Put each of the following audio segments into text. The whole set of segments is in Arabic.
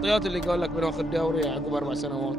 المعطيات اللي قال لك بناخذ دوري عقب أربع سنوات.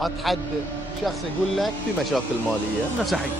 اتحدى شخص يقول لك في مشاكل مالية. نفسه حي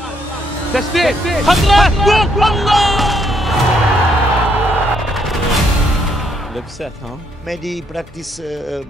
تسديد. خطرة. جول. والله لبست ها maybe practice uh,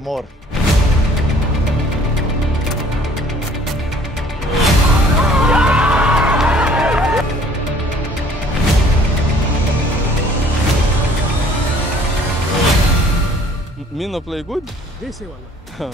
no play good? ديسي والله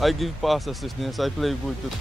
I give pass assistance, I play good too.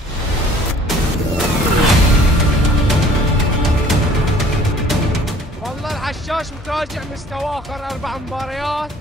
والله الحشاش متراجع مستواه اخر أربع مباريات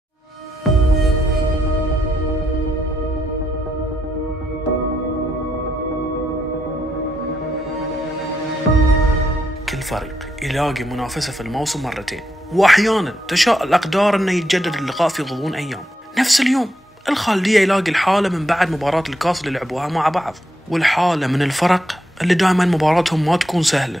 يلاقي منافسة في الموسم مرتين. وأحيانا تشاء الأقدار أنه يتجدد اللقاء في غضون أيام. نفس اليوم الخالدية يلاقي الحالة من بعد مباراة الكاس اللي لعبوها مع بعض. والحالة من الفرق اللي دائما مباراتهم ما تكون سهلة.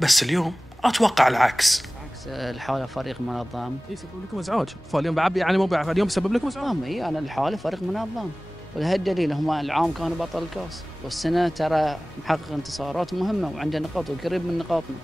بس اليوم أتوقع العكس. الحالة فريق منظم يسبب لكم إزعاج. فاليوم بعد يعني مو بعد اليوم سبب لكم إزعاج. اي أنا الحالة فريق منظم ولهالدليل هم العام كانوا بطل الكاس. والسنة ترى محقق انتصارات مهمة وعنده نقاط وقريب من نقاطنا.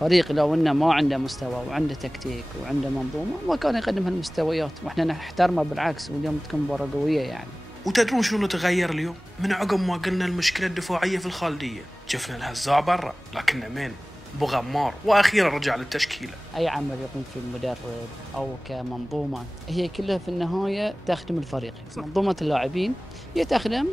فريق لو إنه ما عنده مستوى وعنده تكتيك وعنده منظومة ما كان يقدم هالمستويات وإحنا نحترمه بالعكس واليوم تكون مباراة قوية يعني وتدرون شنو تغير اليوم؟ من عقب ما قلنا المشكلة الدفاعية في الخالدية شفنا الهزاع برا لكن مين؟ بغمار وأخيرا رجع للتشكيلة أي عمل يقوم فيه المدرب أو كمنظومة هي كلها في النهاية تخدم الفريق. منظومة اللاعبين هي تخدم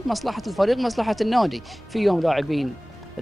مصلحة الفريق مصلحة النادي في يوم لاعبين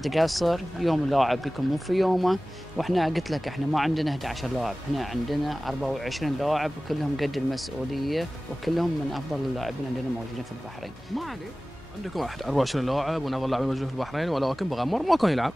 تقصر يوم لاعب بيكون مو في يومه. وإحنا قلت لك إحنا ما عندنا 11 لاعب إحنا عندنا 24 لاعب وكلهم قد المسؤولية وكلهم من أفضل اللاعبين عندنا موجودين في البحرين. ما عليه عندكم واحد 24 لاعب ونظل لاعبين موجودين في البحرين ولكن بغمار ما كان يلعب.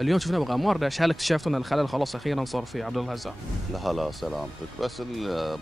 اليوم شفنا بغمار ده هل اكتشفتوا إن الخلل خلاص أخيرا صار في عبد الله الهزاع لا لا سلامتك بس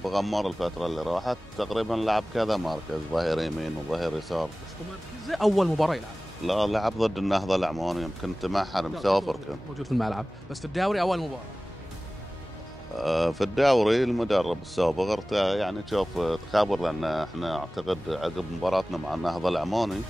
بغمار الفترة اللي راحت تقريبا لعب كذا مركز ظهير يمين وظهير يسار. زي أول مباراة يلعب. لا لعب ضد النهضة العماني كنت معهد مسافر كنت موجود في الملعب. بس في الدوري أول مباراة. آه، في الدوري المدرب السابق يعني تشوف تخابر لأن إحنا أعتقد عقب مباراتنا مع النهضة العماني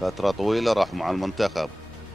فترة طويلة راح مع المنتخب.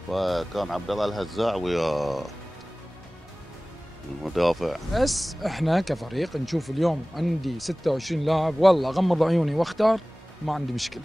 فكان عبد الله الهزاع ويا المدافع. بس إحنا كفريق نشوف اليوم عندي 26 لاعب. والله اغمض عيوني واختار ما عندي مشكلة.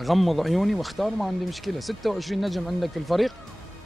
اغمض عيوني واختار ما عندي مشكلة. 26 نجم عندك في الفريق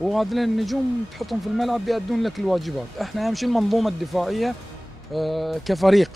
وهذول النجوم تحطهم في الملعب بيأدون لك الواجبات. إحنا أهم شيء المنظومة الدفاعية آه كفريق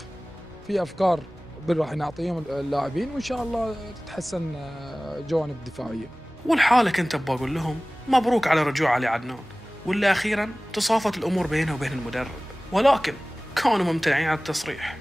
في أفكار راح نعطيهم اللاعبين وإن شاء الله تتحسن آه جوانب دفاعية. والحالة كنت بقول لهم مبروك على رجوع علي عدنان. واللي أخيرا تصافت الأمور بينه وبين المدرب. ولكن كانوا ممتنعين على التصريح.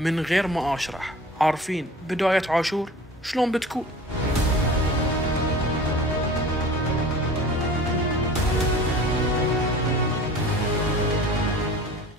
من غير ما أشرح عارفين بداية عاشور شلون بتكون.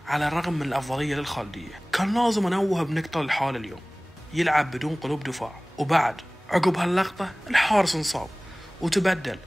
على الرغم من الأفضلية للخالدية كان لازم أنوه بنقطة للحالة اليوم. يلعب بدون قلوب دفاع وبعد عقب هاللقطة الحارس انصاب وتبدل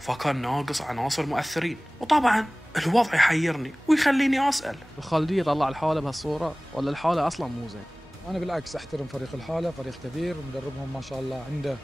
فكان ناقص عناصر مؤثرين. وطبعا الوضع يحيرني ويخليني أسأل. الخالديه طلع الحالة بهالصورة ولا الحالة أصلا مو زين؟ أنا بالعكس أحترم فريق الحالة فريق كبير ومدربهم ما شاء الله عنده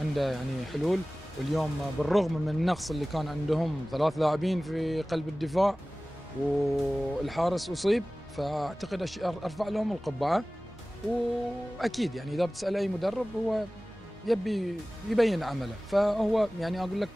عنده يعني حلول. واليوم بالرغم من النقص اللي كان عندهم ثلاث لاعبين في قلب الدفاع والحارس أصيب فأعتقد أش- أرفع لهم القبعة. وأكيد يعني إذا بتسأل أي مدرب هو يبي يبين عمله. فهو يعني أقول لك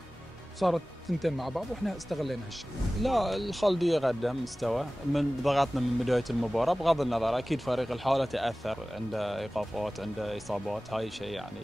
صارت تنتين مع بعض وإحنا استغلينا هالشيء. لا الخالدية قدم مستوى. من ضغطنا من بداية المباراة بغض النظر أكيد فريق الحالة تأثر عنده إيقافات عنده إصابات هاي شيء يعني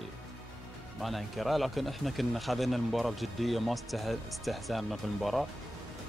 ما ننكره. لكن إحنا كنا خذينا المباراة بجدية ما استه- استهزأنا في المباراة.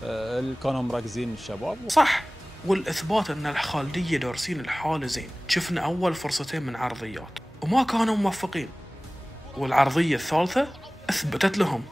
آه، كانوا مركزين الشباب. صح. والإثبات أن الخالديه دارسين الحالة زين. شفنا أول فرصتين من عرضيات. وما كانوا موفقين. والعرضية الثالثة أثبتت لهم.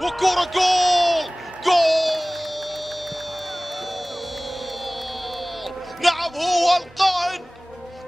وكرة جول! جول! نعم هو القائد!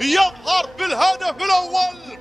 يظهر بالهدف الأول!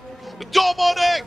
دومونيك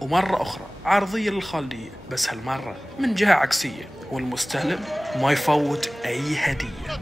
ومرة أخرى عرضية للخالدية بس هالمرة من جهة عكسية والمستهلك ما يفوت أي هدية.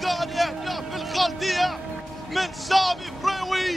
ثاني أهداف الخالدية من سامي فريوي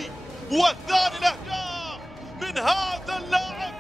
والثاني الأهداف من هذا اللاعب.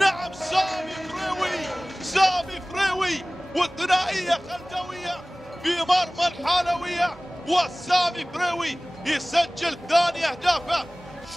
نعم سامي فريوي. سامي فريوي والثنائية خلدوية في مرمى الحالوية وسامي فريوي يسجل ثاني أهدافه.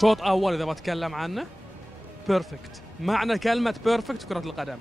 شوط أول إذا بتكلم عنه perfect معنى كلمة perfect كرة القدم.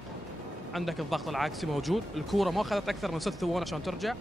عندك الضغط العكسي موجود الكورة ما أخذت أكثر من ست ثواني عشان ترجع.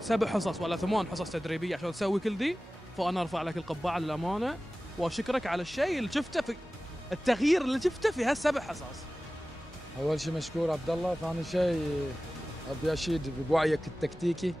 سبع حصص ولا ثمان حصص تدريبية عشان تسوي كل دي. فأنا أرفع لك القبعة للأمانة. واشكرك على الشيء اللي شفته في التغيير اللي شفته في هالسبع حصص أول شيء مشكور عبد الله ثاني شيء أبي أشيد بوعيك التكتيكي.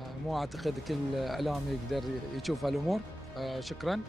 آه، مو أعتقد كل إعلامي يقدر يشوف هالأمور. آه، شكرا.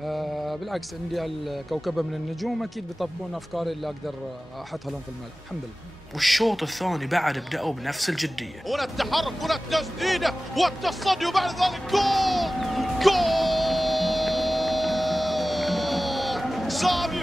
آه، بالعكس عندي الكوكبه من النجوم أكيد بيطبقون أفكاري اللي أقدر أحطها لهم في الملعب الحمد لله. والشوط الثاني بعد بدأوا بنفس الجدية. هنا التحرك هنا التسديدة والتصدي وبعد ذلك. جول! جول!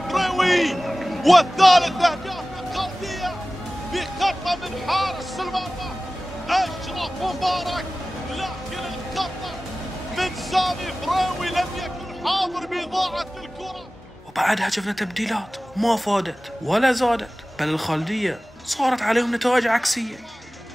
فريوي والثالث أهداف الخلفية بخطة من حارس المرمى. أشرف مبارك لكن الخطة من سامي فريوي لم يكن حاضر بإضاعة الكرة. وبعدها شفنا تبديلات ما فادت ولا زادت بل الخالدية صارت عليهم نتائج عكسية.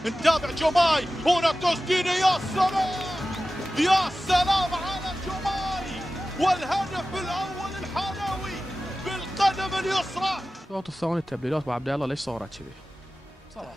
نتابع جوماي هنا تسديده يا سلام! يا سلام على جوماي والهدف الأول الحلاوي بالقدم اليسرى. الشوط الثاني التبديلات. ابو عبد الله ليش صارت كذي؟ صراحة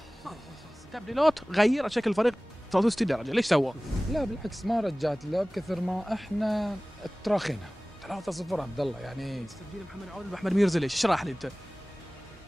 تبديلات غيرت شكل الفريق. 360 درجه ليش سوى؟ لا بالعكس ما رجعت اللعب كثر ما إحنا تراخينا. 3-0 عبد الله يعني تبديل محمد عادل باحمد ميرزا ليش؟ اشرح لي انت؟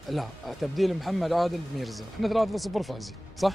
لا تبديل محمد عادل بميرزا. إحنا 3-0 فايزين صح؟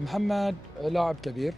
محمد لاعب كبير.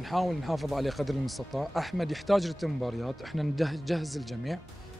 نحاول نحافظ عليه قدر المستطاع. أحمد يحتاج رتم مباريات. إحنا نجهز الجميع.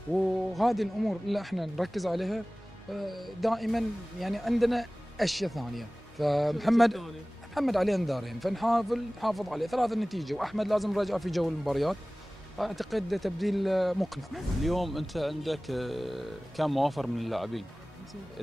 وهذه الأمور اللي إحنا نركز عليها آه، دائما يعني عندنا أشياء ثانية. فمحمد محمد عليه انذارين فنحاول نحافظ عليه. ثلاث نتيجة. وأحمد لازم نرجعه في جو المباريات. أعتقد تبديل آه، مقنع. اليوم أنت عندك آه، كم موافر من اللاعبين؟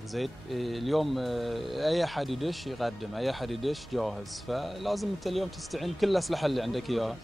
زين. آه، اليوم أي أحد يدش يقدم. أي أحد يدش جاهز. فلازم أنت اليوم تستعين بكل الأسلحة اللي عندك إياها.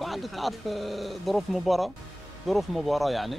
بعد تعرف ظروف مباراة. ظروف مباراة يعني.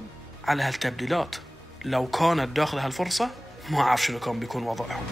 على هالتبديلات. لو كانت داخل هالفرصة ما أعرف شنو كان بيكون وضعهم.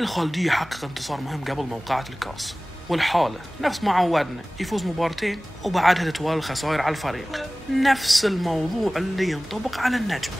الخالدية حقق انتصار مهم قبل موقعة الكاس. والحالة نفس ما عودنا يفوز مبارتين وبعدها تتوالى الخسائر على الفريق. نفس الموضوع اللي ينطبق على النجمة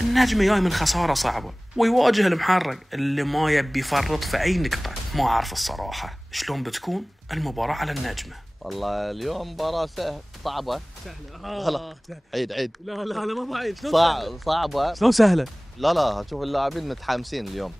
النجم جاي من خسارة صعبة ويواجه المحرق اللي ما يبي يفرط في أي نقطة. ما أعرف الصراحة شلون بتكون المباراة على النجمة. والله اليوم مباراة سهل صعبة. سهلة. لا. عيد عيد. لا لا لا ما بعيد شلون صعب صعبة. شلون سهلة؟ لا لا أشوف اللاعبين متحمسين اليوم.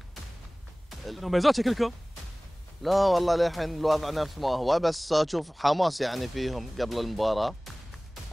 انهم بيزات شكلكم؟ لا والله للحين الوضع نفس ما هو بس أشوف حماس يعني فيهم قبل المباراة.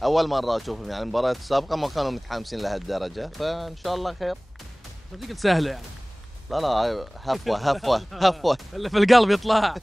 أول مرة أشوفهم يعني المباريات السابقة ما كانوا متحمسين لهالدرجة فإن شاء الله خير. صدق سهلة يعني. لا لا هاي هفوة هفوة هفوة. اللي في القلب يطلع.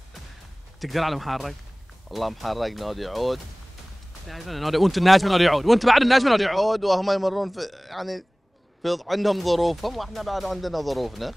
تقدر على محرق. والله محرق نادي يعود. نادي وأنت الناجم نادي يعود. وأنت بعد الناجم نادي يعود. يعود وهم يمرون في يعني في عندهم ظروفهم وإحنا بعد عندنا ظروفنا.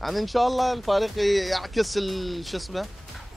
يعني إن شاء الله الفريق يعكس ال- شو اسمه؟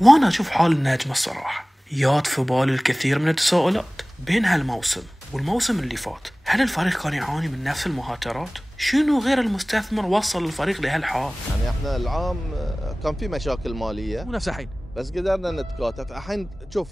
وأنا أشوف حال النجمة الصراحة. يات في بالي الكثير من التساؤلات بين هالموسم والموسم اللي فات. هل الفريق كان يعاني من نفس المهاترات؟ شنو غير المستثمر وصل الفريق لهالحال؟ يعني إحنا العام آه، كان في مشاكل مالية. مو نفس الحين. بس قدرنا نتكاتف. الحين شوف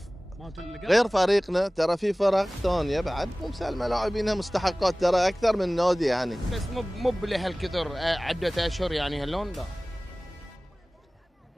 غير فريقنا ترى في فرق ثانية بعد. مو مسالمه لاعبينها مستحقات. ترى أكثر من نادي يعني. بس مو مو بلهالكثر آه، عدة أشهر يعني هاللون؟ لا.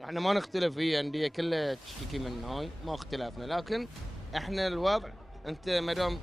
إحنا ما نختلف هي اندية كلها تشتكي من هاي ما اختلافنا لكن إحنا الوضع انت ما دام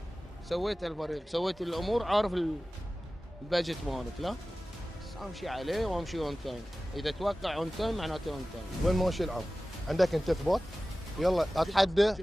سويت الفريق سويت الأمور عارف ال- ال budget مالك لا؟ امشي عليه وامشي on time اذا توقع on time معناته on time وين ماشي العام؟ عندك انت ثبات؟ يلا أتحدى.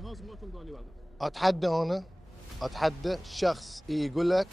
أتحدى أنا أتحدى. شخص يقول لك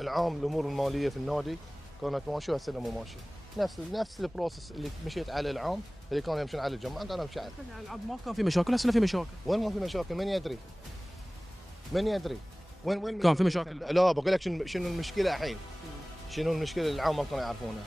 العام الأمور المالية في النادي كانت ماشية وهسه مو ماشية. نفس نفس ال process اللي مشيت عليه العام اللي كانوا يمشون على الجمعة. أنا امشي عليه الالعاب ما كان في مشاكل. هسه في مشاكل. وين ما في مشاكل؟ من يدري؟ من يدري؟ وين وين كان في مشاكل؟ لا بقول لك شنو شنو المشكلة الحين؟ شنو المشكلة اللي العام ما كانوا يعرفونها؟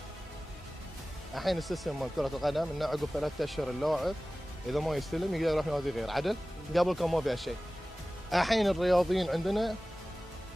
الحين السيستم مال كرة القدم إنه عقب ثلاث أشهر اللاعب إذا ما يستلم يقدر يروح نادي غير. عدل؟ قبل كان ما في هالشيء. الحين الرياضيين عندنا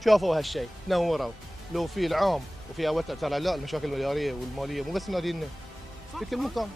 شافوا هالشيء نوروا. لو في العام وفي اول ترى لا المشاكل الاداريه والمالية مو بس نادينا في كل مكان.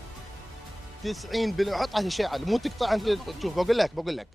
90 بال حط الشيء عادي مو تقطع انت شوف بقول لك بقول لك.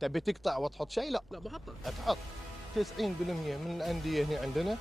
تبي تقطع وتحط شيء؟ لا. لا بحطه. تحط. 90% من الأندية هنا عندنا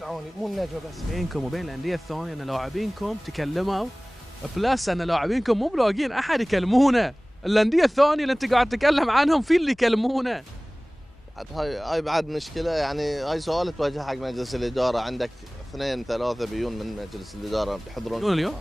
تعاني مو النجمة بس. بينكم وبين الأندية الثانية ان لاعبينكم تكلموا. plus ان لاعبينكم مو ملاقين أحد يكلمونه الأندية الثانية اللي أنت قاعد تتكلم عنهم في اللي يكلمونه هاي هاي بعد مشكلة يعني هاي سؤال توجه حق مجلس الإدارة. عندك اثنين ثلاثة بيون من مجلس الإدارة بيحضرون. اليوم؟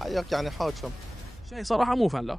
حياك يعني حاكم شيء صراحة مو فن لا.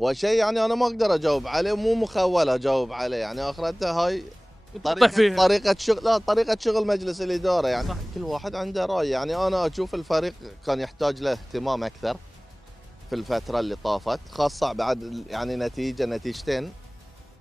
هو شيء يعني أنا ما أقدر أجاوب عليه مو مخول أجاوب عليه. يعني أخرته هاي طريقة طريقة شغل لا طريقة شغل مجلس الإدارة. يعني صح. كل واحد عنده رأي. يعني أنا أشوف الفريق كان يحتاج له اهتمام أكثر في الفترة اللي طافت خاصة بعد يعني نتيجة نتيجتين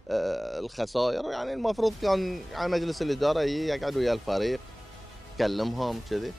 آه، الخسائر. يعني المفروض كان يعني مجلس الإدارة يجي يقعد ويا الفريق. يكلمهم كذي.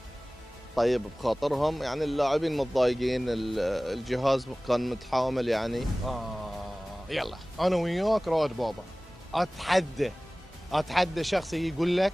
طيب بخاطرهم يعني اللاعبين متضايقين ال- الجهاز كان متحامل يعني. آه يلا. أنا وياك رائد بابا. أتحدى أتحدى شخص يقول لك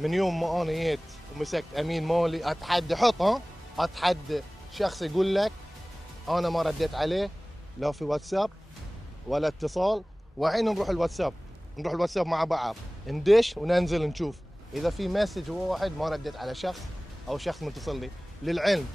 من يوم ما أنا جيت ومسكت أمين مالي أتحدى حط ها؟ أتحدى شخص يقول لك أنا ما رديت عليه لا في واتساب ولا اتصال. وحين نروح الواتساب. نروح الواتساب مع بعض. ندش وننزل نشوف. إذا في مسج واحد ما رديت على شخص أو شخص متصل لي للعلم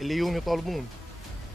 اللي يجون يطالبون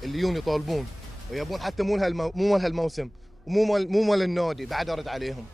اللي يجون يطالبون ويبون حتى مو هالمو... مو مال هالموسم ومو مال مو مال النادي بعد أرد عليهم.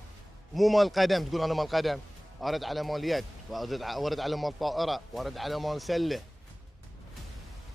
مو مال قدم تقول أنا مال قدم. أرد على مال يد وارد على مال طائرة وأرد على مال سلة.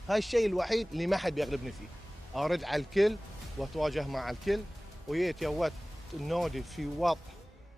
هاي الشيء الوحيد اللي ما حد بيغلبني فيه. أرد على الكل وأتواجه مع الكل. وجيت يوت النادي في وضع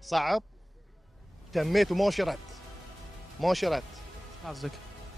صعب تميت وما شرت ما شرت قصدك.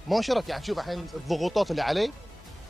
ما شرت يعني شوف الحين الضغوطات اللي علي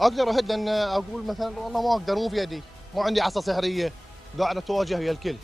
أقدر أهد أن أقول مثلا والله ما أقدر مو في يدي ما عندي عصا سحرية قاعد أتواجه ويا الكل.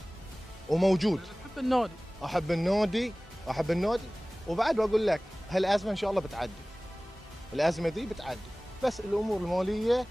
وموجود. تحب النادي أحب النادي أحب النادي وبعد بقول لك هالأزمة إن شاء الله بتعدي. الأزمة دي بتعدي. بس الأمور المالية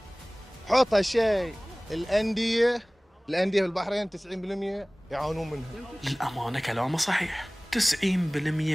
حط هالشيء. الأندية الأندية في البحرين 90% يعانون منها. للأمانة كلامه صحيح. 90%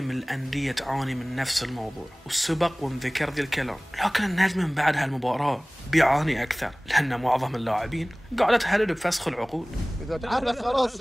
من الأندية تعاني من نفس الموضوع وسبق وانذكر ذي الكلام. لكن النجم من بعد هالمباراة بيعاني أكثر لأن معظم اللاعبين قاعدة تهدد بفسخ العقود إذا تعار بس خلاص.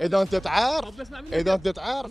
إذا أنت تعار إذا أنت تعار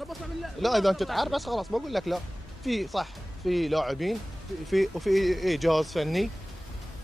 لا إذا أنت تعار بس خلاص بقول لك لا. في صح في لاعبين في في وفي إيه جهاز فني.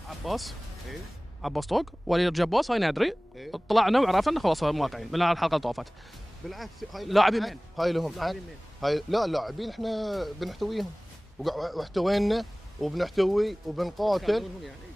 عباس. عباس طوق وليد جباس هاي ندري طلعنا وعرفنا خلاص مواقعين من الحلقة اللي طافت. بالعكس هاي لاعبين مين؟ هاي لهم حق. هاي لا اللاعبين إحنا بنحتويهم. واحتوينا وبنحتوي وبنقاتل.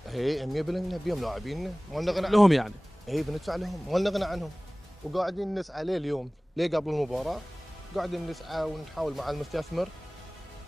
هي 100% بيهم لاعبين. ما نغنى لهم يعني. اي بندفع لهم. ما نغنى عنهم. وقاعدين نسعى ليه اليوم؟ ليه قبل المباراة؟ قاعدين نسعى ونحاول مع المستثمر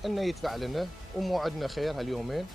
إنه يدفع لنا. وموعدنا خير هاليومين.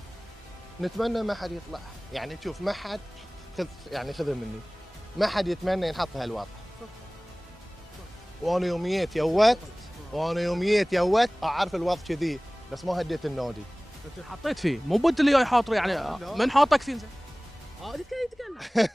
نتمنى ما حد يطلع. يعني تشوف ما حد خذ يعني خذها مني. ما حد يتمنى ينحط هالوضع. وأنا يوم جيت يوت وأنا يوم جيت يوت أعرف الوضع كذي بس ما هديت النادي. أنت حطيت فيه مو انت اللي جاي حاطر يعني من حاطك فيه زين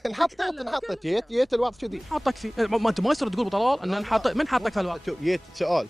انحطت انحطت جيت جيت الوضع كذي. حاطك فيه. ما أنت ما يصير تقول بطلال إن نحط من حطك في الوقت جيت سؤال.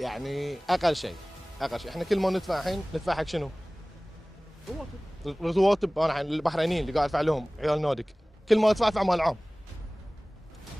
يعني أقل شيء أقل شيء. إحنا كل ما ندفع الحين ندفع حق شنو؟ رواتب. أنا الحين البحرينيين اللي قاعد ادفع لهم عيال نادك كل ما أدفع أدفع مال العام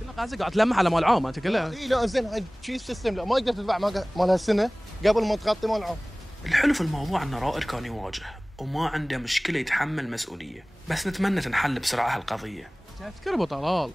كله قاعد قاعد تلمح على مال عام أنت كلها. إي لا زين هاي شي system لا ما يقدر تدفع مال هالسنة قبل ما تغطي مال العام الحلو في الموضوع إن رائد كان يواجه وما عنده مشكلة يتحمل مسؤولية بس نتمنى تنحل بسرعة هالقضية. تذكر أبو طلال؟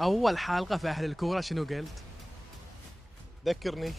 أول حلقة في أهل الكورة شنو قلت؟ ذكرني.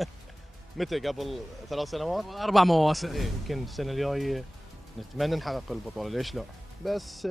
متى؟ قبل ثلاث سنوات؟ أربع مواسم. يمكن السنة الجاية. نتمنى نحقق البطولة ليش لا؟ بس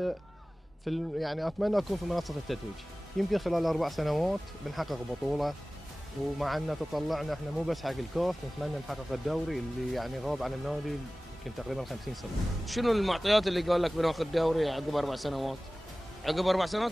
في يعني أتمنى أكون في منصة التتويج. يمكن خلال أربع سنوات بنحقق بطولة ومع أن تطلعنا إحنا مو بس حق الكاس نتمنى نحقق الدوري اللي يعني غاب عن النادي يمكن تقريبا 50 سنة. شنو المعطيات اللي قال لك بناخذ دوري عقب أربع سنوات؟ عقب أربع سنوات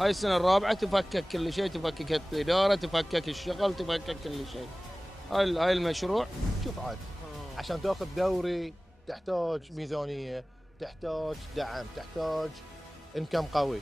هاي السنة الرابعة تفكك كل شيء تفكك الإدارة تفكك الشغل تفكك كل شيء. هاي هاي المشروع. شوف عاد عشان تأخذ دوري تحتاج ميزانية تحتاج دعم تحتاج انكم قوي.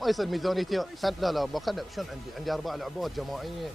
ما يصير ميزانيتي خل... لا لا خل... شلون عندي؟ عندي أربع لعبات جماعية.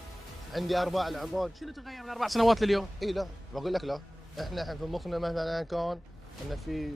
عندي أربع لعبات. شنو تغير من أربع سنوات لليوم؟ إي لا بقول لك لا. إحنا الحين في مخنا مثلا كان انه في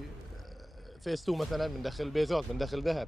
phase 2 مثلا بندخل بيزات بندخل ذهب.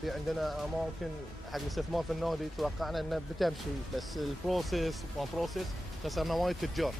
في عندنا أماكن حق الاستثمار في النادي توقعنا إنه بتمشي بس ال process ما process خسرنا وايد تجار.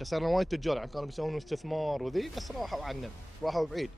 خسرنا وايد تجار يعني كانوا بيسوون استثمار وذي بس راحوا عنا راحوا بعيد.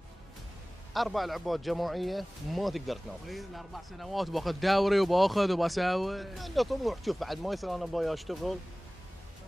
أربع لعبات جماعية ما تقدر تنافس. أربع سنوات بأخذ دوري وبأخذ وبسوي عنده طموح. شوف بعد ما يصير أنا باي أشتغل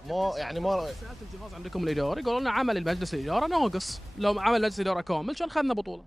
ما يعني ما سألت الجهاز عندكم الاداري قالوا لنا عمل المجلس الإدارة ناقص. لو عمل مجلس الإدارة كامل كان خذنا بطولة؟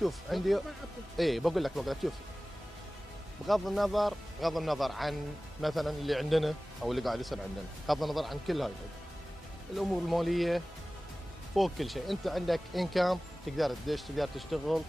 شوف عندي اي بقول لك بقول لك. شوف بغض النظر بغض النظر عن مثلا اللي عندنا أو اللي قاعد يصير عندنا. بغض النظر عن كل هاي. الأمور المالية فوق كل شيء. أنت عندك انكم تقدر تدش تقدر تشتغل.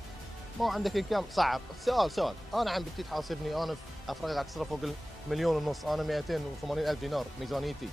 ما عندك انكم صعب. سؤال سؤال. أنا عم بتي تحاسبني أنا أفريقيا قاعد تصرف فوق المليون ونص أنا 280 ألف دينار ميزانيتي.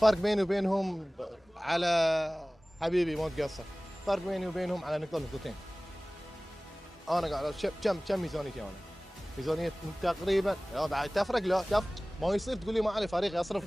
فرق بيني وبينهم على حبيبي ما تقصر. فرق بيني وبينهم على نقطة نقطتين. أنا قاعد كم كم ميزانيتي أنا؟ ميزانية تقريبا لا بعد تفرق لا تف ما يصير تقول لي ما علي فريق يصرف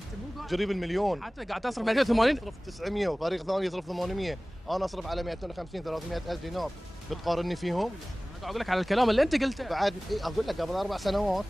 قريب المليون. حتى قاعد تصرف 280 يصرف 900 وفريق ثاني يصرف 800 أنا أصرف على 250 300 ألف دينار. بتقارني فيهم؟ أنا قاعد أقول لك على الكلام اللي أنت قلته. بعد إيه أقول لك قبل أربع سنوات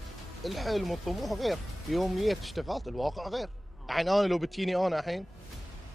الحلم والطموح غير. يوم جيت اشتغلت الواقع غير. يعني أنا لو بتجيني أنا الحين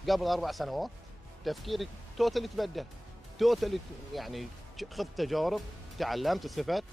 قبل أربع سنوات تفكيري توتالي تبدل. توتالي يعني خذت تجارب تعلمت استفدت.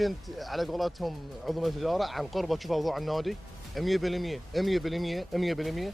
كنت على قولتهم عضو مجلس اداره عن قرب أشوف أوضاع النادي. 100% 100% 100%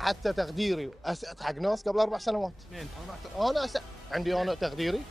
حتى تقديري اسأت حق ناس قبل أربع سنوات. أنا أسأت عندي أنا تقديري.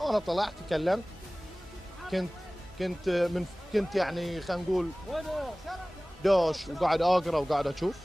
أنا طلعت تكلمت. كنت كنت من كنت يعني خلينا نقول داش وقاعد أقرأ وقاعد أشوف.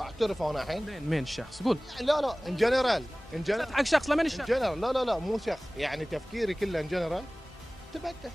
أعترف أنا الحين. مين؟ مين الشخص؟ قول. لا لا in general in general حق شخص لمن ان الشخص؟ جنرال لا لا لا مو شخص. يعني تفكيري كله in general تبدل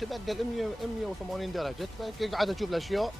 تبدل 100 180 درجة. تبدل- قاعد أشوف الأشياء؟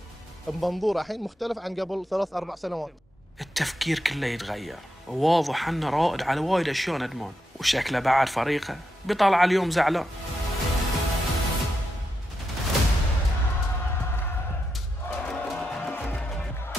بمنظور الحين مختلف عن قبل ثلاث أربع سنوات. التفكير كله يتغير. وواضح انه رائد على وايد أشياء ندمان. وشكله بعد فريقه بيطلع اليوم زعلان.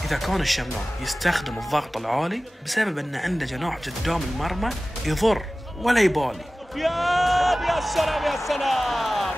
إذا كان الشملان يستخدم الضغط العالي بسبب أن عنده جناح قدام المرمى يضر ولا يبالي. سفيان يا سلام يا سلام.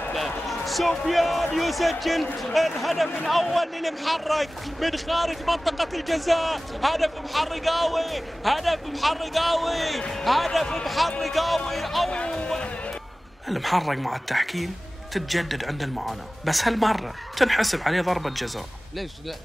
سفيان يسجل الهدف الأول للمحرك من خارج منطقة الجزاء. هدف محرقاوي هدف محرقاوي هدف محرقاوي. أول. المحرق مع التحكيم تتجدد عند المعاناة بس هالمرة تنحسب عليه ضربة جزاء. ليش لا؟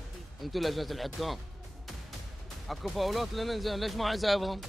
أنتم لجنة الحكام. أكو فاولات لنا زين ليش ما حسابهم؟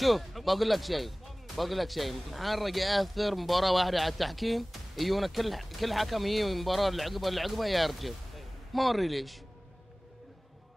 شوف بقول لك شيء. بقول لك شيء محرق يأثر مباراة واحدة على التحكيم يجونا كل كل حكم يجي المباراه اللي عقبها اللي عقبها يرجف ما ادري ليش.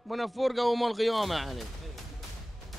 منفور قوم القيامة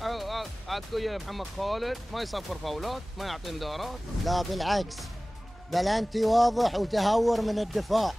أ- أكو يا محمد خالد ما يصفر فاولات ما يعطي انذارات لا بالعكس. بلنتي واضح وتهور من الدفاع.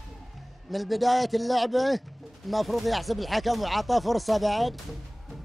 من بداية اللعبة المفروض يحسب الحكم وعطى فرصة بعد.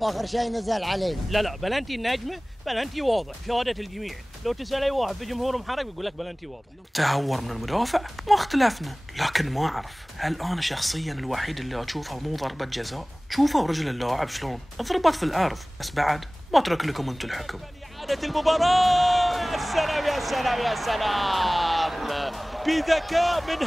واخر شيء نزل عليه. لا لا بلنتي النجمه بلنتي واضح شهادة الجميع. لو تسأل أي واحد في جمهور محرك بيقول لك بلنتي واضح. تهور من المدافع ما اختلفنا. لكن ما أعرف هل أنا شخصيا الوحيد اللي اشوفها مو ضربة جزاء؟ شوفوا رجل اللاعب شلون. ضربت في الأرض. بس بعد ما أترك لكم أنتم الحكم. عادة المباراة! يا سلام يا سلام يا سلام! بذكاء من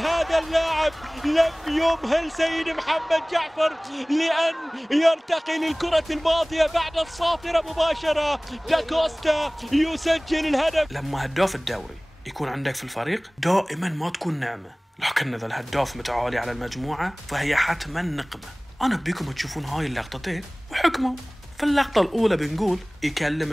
هذا اللاعب. لم يمهل سيد محمد جعفر لأن يرتقي للكرة الماضية بعد الصافرة مباشرة. داكوستا يسجل الهدف. لما هداف الدوري يكون عندك في الفريق دائما ما تكون نعمة لكن إذا الهداف متعالي على المجموعة فهي حتما نقمة أنا بيكم تشوفون هاي اللقطتين وحكموا في اللقطة الأولى بنقول يكلم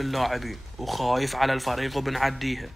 اللاعبين وخايف على الفريق وبنعديها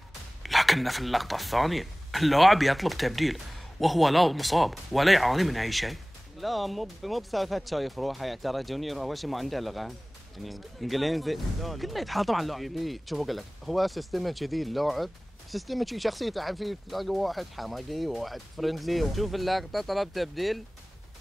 لكن في اللقطة الثانية اللاعب يطلب تبديل وهو لا مصاب ولا يعاني من أي شيء. لا مو مو بسالفة شايف روحه يعني ترى جونيور أول شيء ما عنده لغه يعني إنجليزي. كله يتحاط مع اللاعب. شوف أقول لك هو سيستم كذي اللاعب سيستم شخصيته يعني في تلاقي واحد حماقي وواحد فرندلي شوف اللقطة طلب تبديل.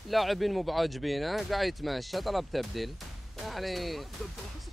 لاعبين مو بعاجبينه قاعد يتمشى طلب تبديل. يعني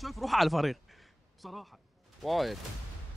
شوف روح على الفريق. بصراحه وايد.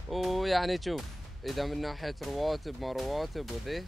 ويعني شوف إذا من ناحية رواتب ما رواتب وذي.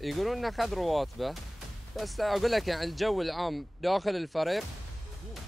يقولون إنه خذ رواتبه بس أقول لك يعني الجو العام داخل الفريق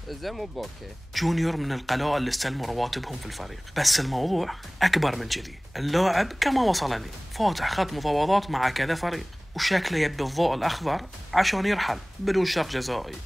زين مو بوكي جونيور من القلائل اللي استلموا رواتبهم في الفريق. بس الموضوع أكبر من كذي. اللاعب كما وصلني فاتح خط مفاوضات مع كذا فريق وشكله يبي الضوء الأخضر عشان يرحل بدون شرط جزائي.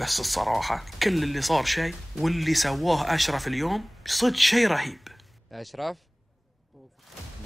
بس الصراحة كل اللي صار شيء واللي سواه أشرف اليوم صدق شيء رهيب. أشرف؟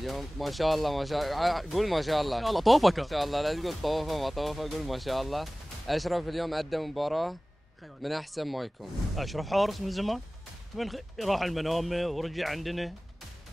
اليوم ما شاء الله ما شاء الله. قول ما شاء الله. ما شاء الله طوفك. ما شاء الله لا تقول طوفة ما طوفة قول ما شاء الله. أشرف اليوم أدى مباراة من أحسن ما يكون. أشرف حارس من زمان. من خ... راح المنامة ورجع عندنا.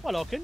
ولكن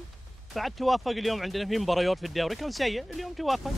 بعد توافق اليوم عندنا في مباريات في الدوري. كان سيء اليوم توافق.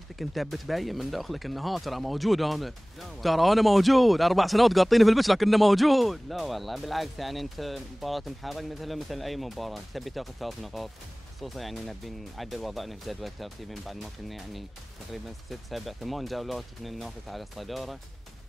أنت كنت بتبين من داخلك إنه ها ترى موجود أنا ترى أنا موجود. أربع سنوات قاطيني في البتش لكنه موجود. لا والله بالعكس يعني أنت مباراة محرق مثل مثل أي مباراة. تبي تاخذ ثلاث نقاط. خصوصا يعني نبي نعدل وضعنا في جدول الترتيب من بعد ما كنا يعني تقريبا ست سبع ثمان جولات كنا ننافس على الصداره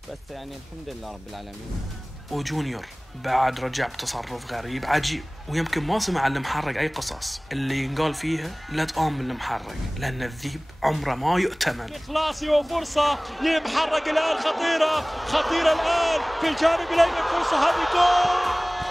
بس يعني الحمد لله رب العالمين. وجونيور بعد رجع بتصرف غريب عجيب ويمكن ما سمع المحرق أي قصص. اللي ينقال فيها لا تآمن المحرق لأن الذيب عمره ما يؤتمن. إخلاصي وفرصة لمحرق الآن خطيرة خطيرة الآن في الجانب الأيمن فرصة هذه جول!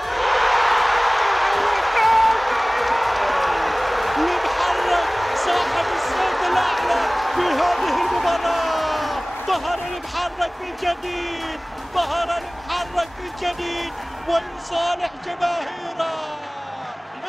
جديد ظهر المحرك من جديد ولصالح جماهيره.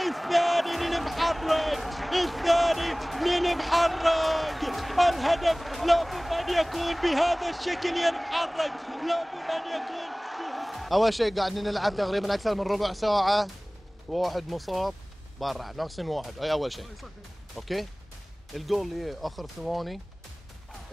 الثاني للمحرك الثاني للمحرك. الهدف لابد أن يكون بهذا الشكل يا المحرك لابد أن يكون أول شيء قاعدين نلعب تقريبا أكثر من ربع ساعة. واحد مصاب برا ناقصين واحد أي أول شيء. okay ال goal اللي آخر ثواني.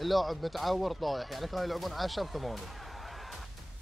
اللاعب متعور طايح يعني كانوا يلعبون 10 8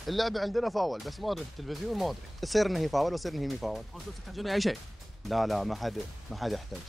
اللعبه عندنا فاول بس ما أدري في التلفزيون ما أدري. يصير إنه هي فاول ويصير إنه هي مي فاول. تحتاجون أي شيء؟ لا لا ما حد ما حد يحتاج.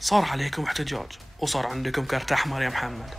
صار عليكم احتجاج وصار عندكم كرت أحمر يا محمد.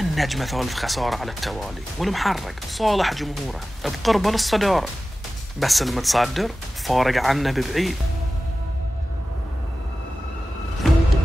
النجمة ثالث خسارة على التوالي والمحرق صالح جمهوره بقربه للصدارة بس المتصدر فارق عنه ببعيد.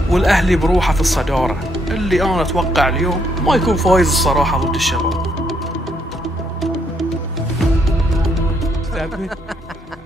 والأهلي بروحه في الصدارة اللي أنا أتوقع اليوم ما يكون فايز الصراحة ضد الشباب.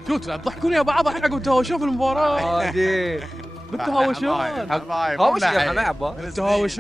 شو تضحكون يا بعض الحين عقب تهاوشون في المباراة. عادي. بالتهاوشون هاوش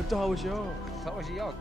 يا. حبايب بالتهاوشون لا بالتهاوشون هاوش اياك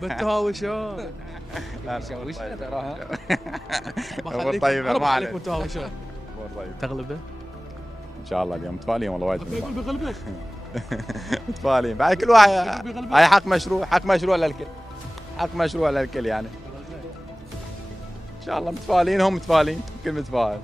بالتهاوشون يشوشنا تراها بخليك- طيب أنا ما بخليك عليك بالتهاوشون أمور طيبة. تغلبه إن شاء الله اليوم متفائلين والله وايد يقول بيغلبك متفائلين بعد كل واحد هاي حق مشروع حق مشروع للكل. حق مشروع للكل يعني. إن شاء الله متفائلين هم متفائلين. كل متفائل.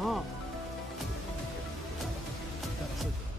ها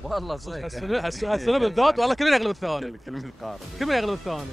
والله صدق. هالسنه بالذات والله كلنا يغلب الثاني. كل متقارب كلنا يغلب الثاني.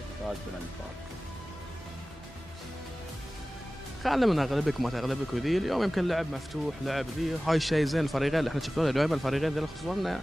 خلنا من أغلبك وما تغلبك وذي اليوم يمكن لعب مفتوح لعب ذي. هاي الشيء زين الفريقين اللي إحنا شفناه دائما الفريقين ذي خصوصا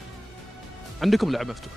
عندكم لعب مفتوح؟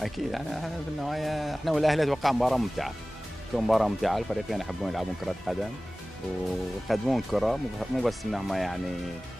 أكيد يعني إحنا في النهاية. إحنا والأهلي أتوقع مباراة ممتعة. تكون مباراة ممتعة الفريقين يحبون يلعبون كرة قدم. ويقدمون كرة. مو- مو بس انهم يعني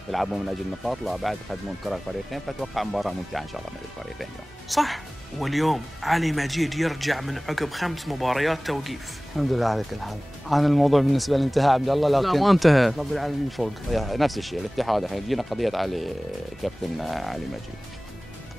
يلعبون من أجل النقاط لا بعد يقدمون كرة الفريقين فأتوقع مباراة ممتعة إن شاء الله بين الفريقين اليوم. صح. واليوم علي مجيد يرجع من عقب خمس مباريات توقيف. الحمد لله على كل حال. أنا الموضوع بالنسبة لي انتهى عبد الله لكن لا ما انتهى. رب العالمين فوق. نفس الشيء الاتحاد الحين. جينا قضية علي كابتن علي مجيد.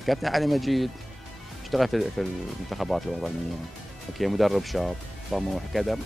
كابتن علي مجيد اشتغل في في المنتخبات الوطنيه أوكي مدرب شاب. طموح كذا ما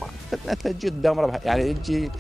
انت تجي قدام ربح يعني تجي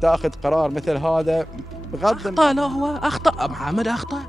تأخذ قرار مثل هذا بغض أخطأ لا هو أخطأ محمد أخطأ.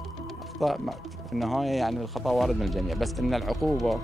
اخطاء ما- في النهاية يعني الخطأ وارد من الجميع. بس إن العقوبة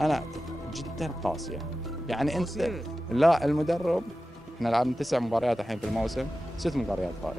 أنا جدا قاسية. يعني أنت لا المدرب إحنا لعبنا تسع مباريات الحين في الموسم ست مباريات غائب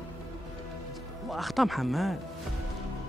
هو اخطا محمد.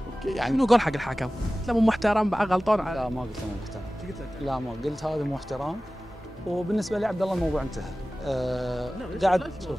أوكي يعني شنو قول حق الحكم؟ لا مو محترم بقى غلطان على لا ما قلت أنا محترم. لا ما قلت هذا مو احترام وبالنسبة لي عبد الله الموضوع انتهى. أه قاعد شوف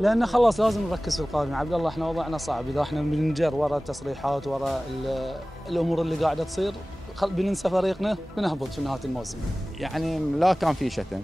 لأن خلاص لازم نركز في القادم عبد الله إحنا وضعنا صعب. إذا إحنا بننجر ورا التصريحات ورا ال- الأمور اللي قاعدة تصير خل- بننسى فريقنا بنهبط في نهاية الموسم. يعني لا كان في شتم.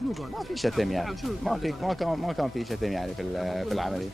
شنو قال؟ ما في شتم يعني. ما في ما كان ما كان في شتم يعني في في العملية.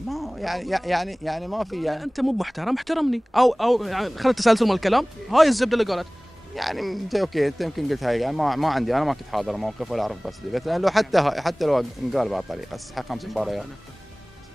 ما يعني يعني يعني ما في يعني. أنت مو محترم احترمني. أو أو يعني خلينا تسلسل مال الكلام. هاي الزبدة اللي قالت. يعني انت أوكي انت يمكن قلت هاي يعني ما ما عندي أنا ما كنت حاضر الموقف ولا اعرف بس بس لو حتى حتى لو انقال بهالطريقه استحق خمس مباريات.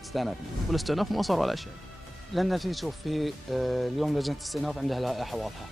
استانف والاستئناف ما صار ولا شيء. لأن في شوف في آه، اليوم لجنة الاستئناف عندها لائحة واضحة.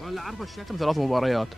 أنا اللي اعرفه الشتم ثلاث مباريات؟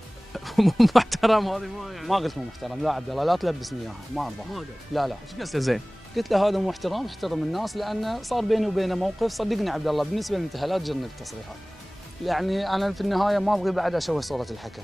مو محترم هذه ما يعني. ما قلت مو محترم لا عبد الله لا تلبسني إياها ما أرضى. ما قلت. لا لا. إيش قلت زين؟ قلت له هذا مو احترام احترم الناس لأنه صار بيني وبينه موقف صدقني عبد الله بالنسبة للانتهاء لا تجرني التصريحات يعني أنا في النهاية ما أبغي بعد اشوه صورة الحكم.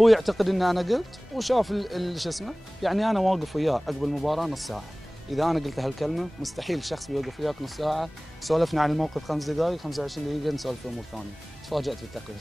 هو يعتقد إن أنا قلت وشاف شو اسمه؟ يعني أنا واقف وياه عقب المباراة نص ساعة. إذا أنا قلت هالكلمة مستحيل شخص بيوقف وياك نص ساعة. سولفنا عن الموقف خمس دقائق 25 دقيقة نسولف في أمور ثانية. تفاجأت في التقرير.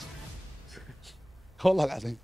والله العظيم.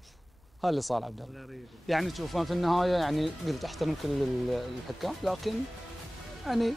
هذا اللي صار عبد الله. يعني شوف أنا في النهاية يعني قلت أحترم كل ال- الحكام لكن يعني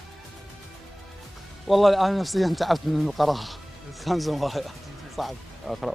والله أنا نفسيا تعبت من القرار. خمس مباريات صعب.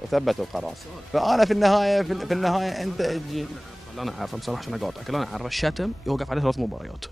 وثبتوا القرار فأنا في النهايه في, في النهاية أنت تجي. لا أنا عارف بصراحة عشان أقاطعك. لا أنا عارف الشتم يوقف عليه ثلاث مباريات.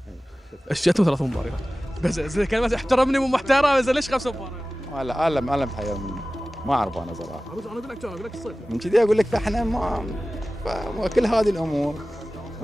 الشتم ثلاث مباريات. بس زي كلمة احترمني مو محترم زين ليش خمس مباريات؟ أنا أنا متحير منه ما أعرف أنا صراحة. أنا أقول لك أنا أقول لك الصيف من كذي أقول لك فإحنا ما كل هذه الأمور.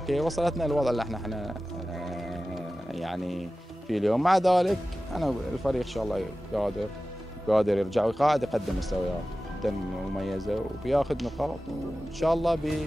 أوكي وصلتنا الوضع اللي إحنا إحنا آه، يعني في اليوم. مع ذلك أنا الفريق إن شاء الله قادر قادر يرجع وقاعد يقدم مستويات جدا مميزة وبياخذ نقاط وإن شاء الله بي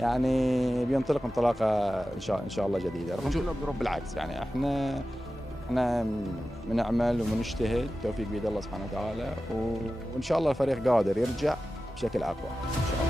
يعني بينطلق انطلاقة إن شاء إن شاء الله جديدة. رغم كل الظروف بالعكس يعني إحنا إحنا بنعمل وبنجتهد توفيق بيد الله سبحانه وتعالى وإن شاء الله الفريق قادر يرجع بشكل أقوى إن شاء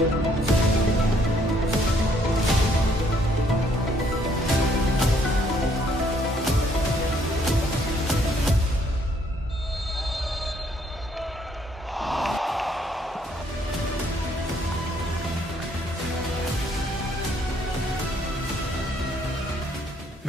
الله.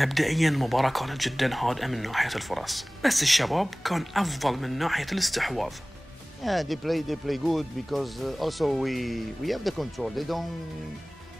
مبدئيا المباراة كانت جدا هادئة من ناحية الفرص بس الشباب كان أفضل من ناحية الاستحواذ Yeah, they play they play good because uh, also we we have the control. They don't.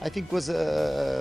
I think it was a,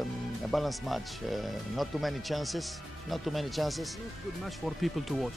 um, a balanced match. Uh, not too many chances. Not too many chances. good match for people to watch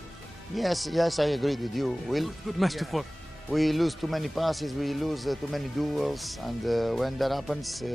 Yes, yes, I agree with you. We'll, good match to watch we lose too many passes. We lose uh, too many duels, and uh, when that happens, uh,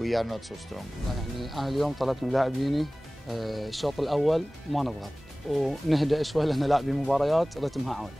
we are not so strong. يعني أنا اليوم طلبت من لاعبيني آه، الشوط الأول ما نضغط ونهدأ شوي لأن لاعبين مباريات رتمها عالي.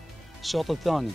الشوط الثاني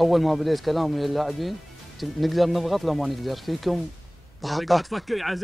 أول ما بديت كلامي للاعبين ت- نقدر نضغط لو ما نقدر؟ فيكم يعني. قاعد تفكر يعني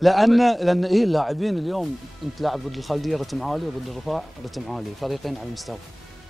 لأن لأن إيه اللاعبين اليوم أنت لاعب ضد الخالديه رتم عالي وضد الرفاع رتم عالي. فريقين على المستوى.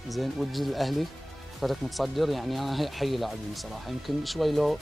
زين وتجي الاهلي فريق متصدر يعني أنا احيي لاعبين صراحة. يمكن شوي لو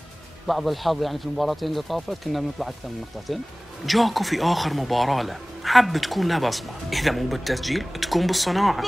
بعض الحظ يعني في المباراتين اللي طافت كنا بنطلع أكثر من نقطتين. جاكو في آخر مباراة له. حب تكون له بصمة. إذا مو بالتسجيل تكون بالصناعة.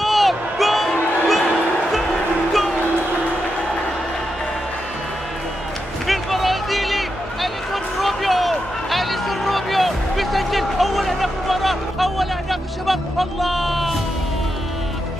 البرازيلي أليسون روبيو. أليسون روبيو بيسجل المباراة. أول أهداف الشباب. الله!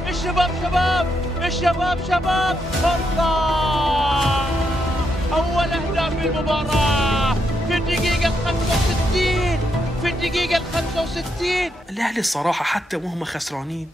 الشباب شباب! الشباب شباب! الله! أول أهداف المباراة. في الدقيقة 65 في الدقيقة ال 65 الأهلي الصراحة حتى وهم خسرانين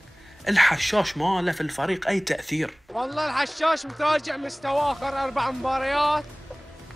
الحشاش ما له في الفريق أي تأثير. والله الحشاش متراجع مستواه آخر أربع مباريات.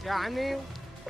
يعني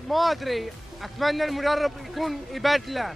ما أدري أتمنى المدرب يكون يبدله.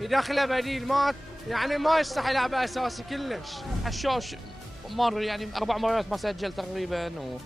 يدخله بديل ما يعني ما يصح يلعب أساسي كلش. حشاش مر يعني أربع مرات ما سجل تقريبا و...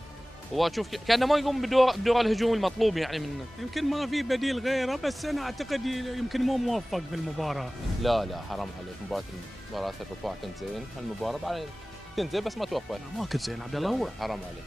وأشوف كأنه ما يقوم بدور بدور الهجوم المطلوب يعني منه يمكن ما في بديل غيره بس أنا أعتقد يمكن مو موفق في المباراه لا لا حرام عليك. مباراة مباراة الرفاع كنت زين هالمباراة بعدين كنت زين بس ما توفق ما كنت زين عبد الله. هو حرام عليك.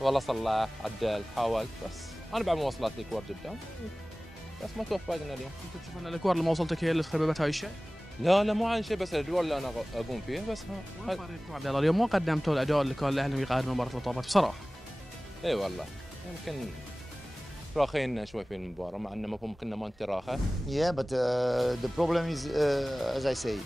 والله صلح عدل حاولت بس أنا بعد ما وصلت لي كور قدام بس ما توفقنا اليوم. تشوف ان الاكوار اللي ما وصلتك هي اللي سببت هاي الشيء؟ لا لا مو عن شيء بس الادوار اللي أنا أقوم فيها بس ها عبد الله اليوم؟ ما قدمتوا الأداء اللي كان الأهلي يقارن المباراه اللي طافت بصراحة. اي والله يمكن راخينا شوي في المباراة مع انه مفهوم كنا ما نتراخى Yeah, but uh, the problem is, uh, as I say,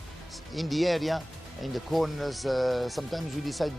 in the area, in the corners. Uh, sometimes we decide,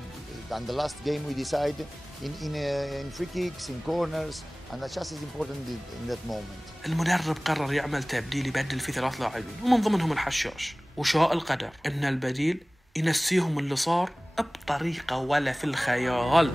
and the last game we decide in in, uh, in free kicks, in corners, and that just is important in, in that moment. المدرب قرر يعمل تبديل يبدل في ثلاث لاعبين ومن ضمنهم الحشاش وشاء القدر ان البديل ينسيهم اللي صار بطريقة ولا في الخيال.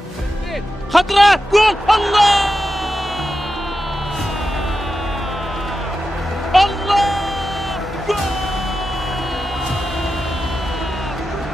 خطرة! جول! الله! الله! جول!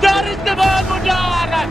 دار الزمان ودارك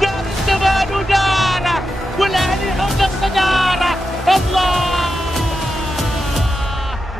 دار الزمان ودارك والأهلي يحوز الصدارة الله!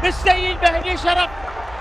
السيد مهدي شرف!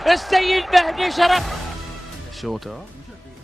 السيد مهدي شرف! الشوطه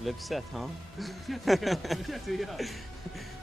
لبست ها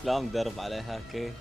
لا مدرب عليها كي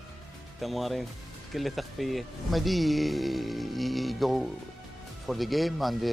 تمارين كلها تخفيه he go for the game and uh,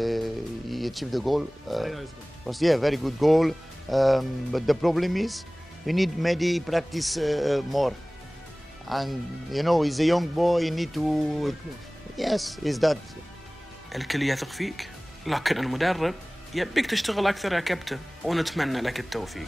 he achieved the goal. Uh, nice was yeah, very good goal. Um, but the problem is we need Mehdi practice uh, more. And you know, he's a young boy. He need to. Yes, is that الكل يثق فيك لكن المدرب يبيك تشتغل أكثر يا كابتن ونتمنى لك التوفيق.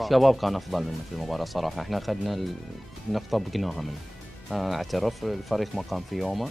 الشباب كان أفضل منا في المباراة صراحة. إحنا أخذنا النقطة بقناها منه. أعترف الفريق ما كان في يومه.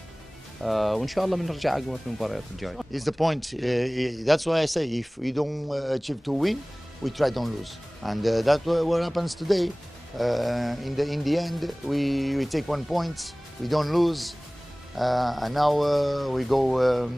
آه، وإن شاء الله بنرجع اقوى في المباريات الجاية. Is the point. Uh, that's why I say if we don't uh, achieve to win, we try don't lose, and uh, that's what what happens today. Uh, in the in the end, we, we take one point, we don't lose, uh, and now uh, we go um,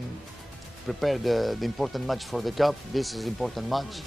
prepare the, the important match for the cup. This is important match.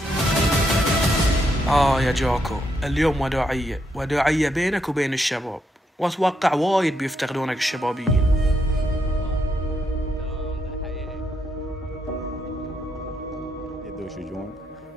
آه يا جوكو اليوم وداعية وداعية بينك وبين الشباب. وأتوقع وايد بيفتقدونك الشبابيين.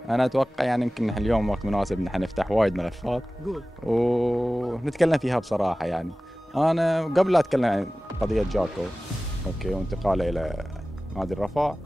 أنا أتوقع يعني يمكن اليوم وقت مناسب إن إحنا نفتح وايد ملفات قول. ونتكلم فيها بصراحة يعني. أنا قبل لا أتكلم عن قضية جاكو okay وانتقاله إلى نادي الرفاع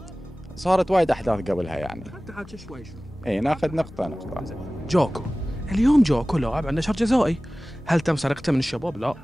صارت وايد أحداث قبلها يعني. تعال شوي شوي. اي ناخذ نقطة نقطة. جوكو اليوم جوكو لاعب عنده شرط جزائي. هل تم سرقته من الشباب؟ لا.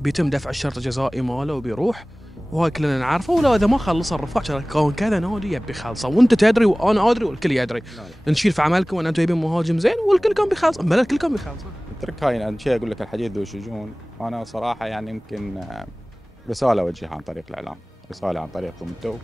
بيتم دفع الشرط الجزائي ماله وبيروح وهاي كلنا نعرفه. ولا إذا ما خلص الرفاع ترى كون كذا نادي يبي خلصه. وأنت تدري وأنا أدري والكل يدري. نشيل في عملكم وان أنتم جايبين مهاجم زين والكل كان بيخلص. بل الكل كان بيخلص. اترك هاي شيء أقول لك الحديث ذو شجون. أنا صراحة يعني يمكن آه، رسالة أوجهها عن طريق الإعلام. رسالة عن طريقكم أنتم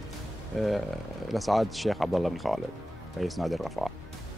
آه، لسعاده الشيخ عبد الله بن خالد رئيس نادي الرفاع.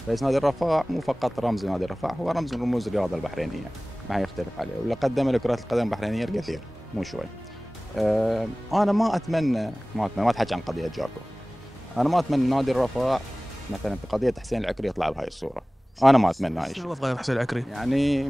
رئيس نادي الرفاع مو فقط رمز نادي الرفاع هو رمز من رموز الرياضة البحرينية. ما يختلف عليه. واللي قدم لكره القدم البحرينية الكثير مو شوي. آه، أنا ما أتمنى ما أتمنى ما أتحكي عن قضية جاكو. أنا ما أتمنى نادي الرفاع مثلا في قضيه حسين العكري يطلع بهاي الصورة. أنا ما أتمنى هاي الشيء شو تغير حسين العكري؟ يعني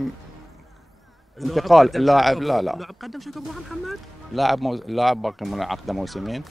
انتقال. اللاعب لا لا لاعب قدم ابو محمد؟ لاعب مو... لاعب باقي من عقده موسمين.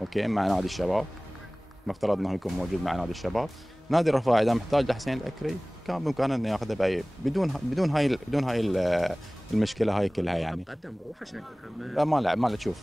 okay مع نادي الشباب. مفترض إنه يكون موجود مع نادي الشباب. نادي الرفاع إذا محتاج لحسين العكري كان بإمكانه إنه ياخذه باي بدون بدون هاي بدون هاي ال- المشكلة هاي كلها يعني. قدم روحه شكل محمد. لا ما لعب ما له تشوف.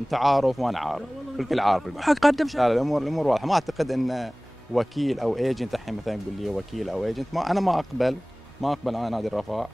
أنت عارف وأنا عارف. الكل عارف. حق قدم لا لا الأمور الأمور واضحة. ما أعتقد ان وكيل أو agent الحين مثلا يقول لي وكيل أو agent ما أنا ما أقبل ما أقبل أنا نادي الرفاع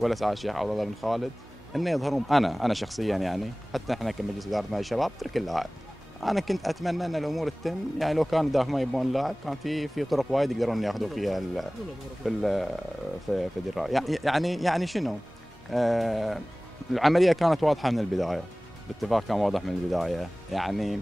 ولا سعاده الشيخ عبد الله بن خالد إنه يظهرون أنا أنا شخصيا يعني. حتى إحنا كمجلس إدارة نادي الشباب اترك اللاعب. أنا كنت أتمنى إن الأمور تتم. يعني لو كان دافع ما يبون لاعب كان في في طرق وايد يقدرون ياخذوا فيها ال في ال في في الرأي. يعني يعني شنو؟ آه، العملية كانت واضحة من البداية. الاتفاق كان واضح من البداية. يعني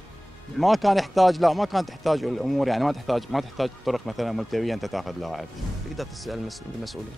ما كان يحتاج لا ما كان تحتاج الأمور يعني ما تحتاج ما تحتاج طرق مثلا ملتوية أنت تأخذ لاعب تقدر تسأل المس- المسؤولين.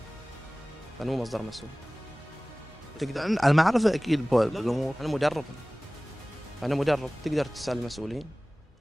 أنا مو مصدر مسؤول. تقدر. على المعرفه أكيد بالأمور. أنا مدرب. أنا مدرب. تقدر تسأل المسؤولين.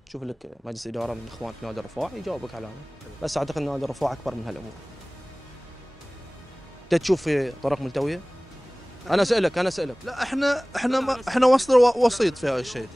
تشوف لك مجلس إدارة من الاخوان في نادي الرفاع يجاوبك على هذا. بس أعتقد نادي الرفاع أكبر من هالأمور. أنت تشوف في طرق ملتوية؟ أنا أسألك أنا أسألك. لا إحنا إحنا ما إحنا وصل وسيط في هذا الشيء.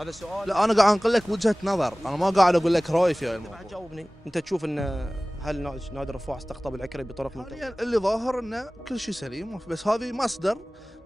هذا سؤال. لا أنا قاعد أنقل لك وجهة نظر. أنا ما قاعد أقول لك راي في الموضوع. جاوبني أنت تشوف إن هل نادي نادي الرفاع استقطب العكري بطرق حاليا اللي ظاهر إنه كل شيء سليم بس هذه مصدر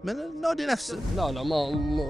من النادي نفسه. لا لا ما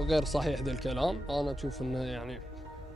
غير صحيح ذا الكلام. أنا أشوف إنه يعني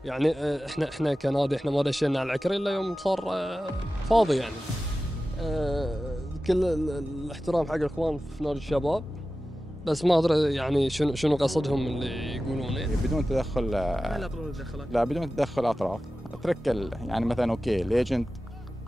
يعني آه، إحنا إحنا كنادي إحنا ما دشينا على العكري إلا يوم صار آه، فاضي يعني. آه، كل ال- الاحترام حق الإخوان في نادي الشباب. بس ما أدري يعني شنو شنو قصدهم من اللي يقولونه بدون تدخل لا بدون تدخل أطراف. أترك يعني مثلا okay ال agent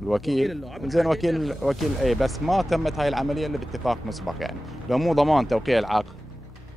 وكيل الوكيل زين وكيل وكيل اي بس ما تمت هاي العملية إلا باتفاق مسبق يعني. لو مو ضمان توقيع العقد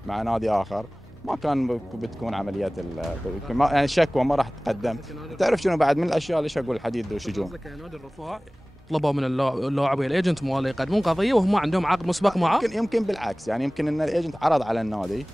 مع نادي آخر ما كان بتكون عمليات يعني الشكوى ما راح تقدم. تعرف شنو بعد؟ من الأشياء ليش أقول الحديث ذو شجون قصدك نادي الرفاع طلبوا من اللاع- اللاعب ال agent ماله يقدمون قضية وهم عندهم عقد مسبق معاه يمكن يمكن بالعكس يعني يمكن إن ال agent عرض على النادي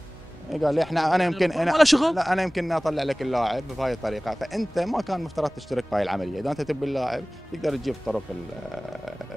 قال لي إحنا أنا يمكن أنا ولا شغل. لا أنا يمكن أطلع لك اللاعب بهاي الطريقة. فأنت ما كان مفترض تشترك بهاي العملية. إذا أنت تبي اللاعب تقدر تجيب الطرق ال-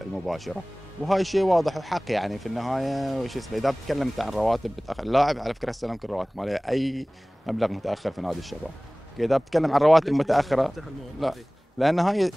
المباشرة. وهاي شيء واضح وحق يعني في النهاية. وش اسمه إذا بتكلمت عن رواتب بتاخر اللاعب على فكرة هسه يمكن رواتب ماله أي مبلغ متأخر في نادي الشباب. إذا بتكلم عن رواتب متأخرة لا. لأن هاي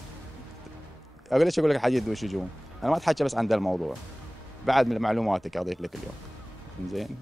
أقول ليش أقول لك حديد وشجون أنا ما أتحكى بس عن ذا الموضوع. بعد من معلوماتك أضيف لك اليوم. زين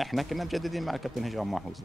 إحنا كنا مجددين مع الكابتن هشام ماحوزي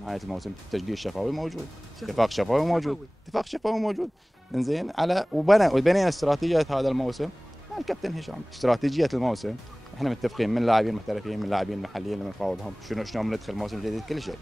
نهاية الموسم التجديد الشفوي موجود. اتفاق شفوي موجود. اتفاق شفوي موجود. إنزين؟ على وبنى وبنينا استراتيجية هذا الموسم مع الكابتن هشام. استراتيجية الموسم. إحنا متفقين من لاعبين محترفين من لاعبين محليين لما نفاوضهم شنو شلون بندخل موسم جديد؟ كل شيء.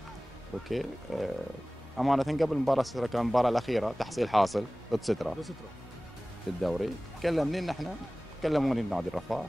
أوكي؟ آه، أمانة قبل المباراة كان المباراة الأخيرة تحصيل حاصل ضد سترا في الدوري. كلمني ان إحنا كلموني نادي الرفاه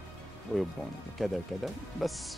ويبون كذا وكذا. بس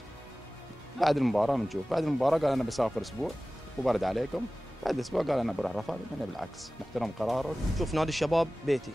بعد المباراة بنشوف بعد المباراة قال أنا بسافر أسبوع وبرد عليكم. بعد أسبوع قال أنا بروح رفاه أنا بالعكس. نحترم قراره. شوف نادي الشباب بيتي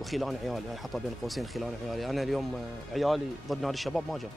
وخيلان عيالي. هاي حطها بين قوسين خيلان عيالي. أنا اليوم عيالي ضد نادي الشباب ما جاوا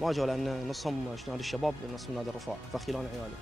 ما جاوا لأن نصهم نادي الشباب ونصهم نادي الرفاع فخيلان عيالي.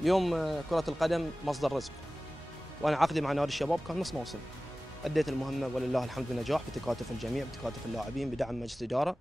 اليوم آه، كرة القدم مصدر رزق. وأنا عقدي مع نادي الشباب كان نص موسم. أديت المهمة ولله الحمد بنجاح بتكاتف الجميع بتكاتف اللاعبين بدعم مجلس الإدارة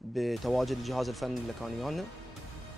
بتواجد الجهاز الفني اللي كان ويانا.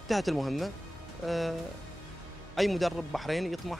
انتهت المهمة. آه، أي مدرب بحريني يطمح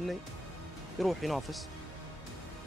إنه يروح ينافس.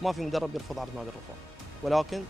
ما في مدرب يرفض عرض نادي الرفاه ولكن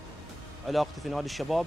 علاقتي في نادي الشباب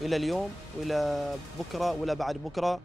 إلى اليوم وإلى بكرة ولا بعد بكرة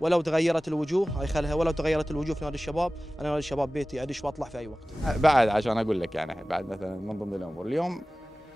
ولو تغيرت الوجوه هاي خلها ولو تغيرت الوجوه في نادي الشباب أنا نادي الشباب بيتي أدش وأطلع في أي وقت. بعد عشان أقول لك يعني بعد مثلا من ضمن الأمور اليوم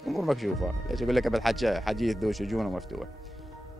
امور مكشوفة. ليش أقول لك قبل حديث ذو شجون ومفتوح.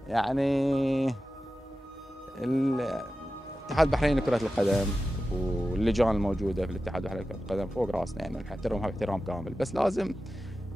يعني الاتحاد البحريني لكره القدم واللجان الموجودة في الاتحاد البحريني لكره القدم فوق راسنا يعني نحترمها باحترام كامل. بس لازم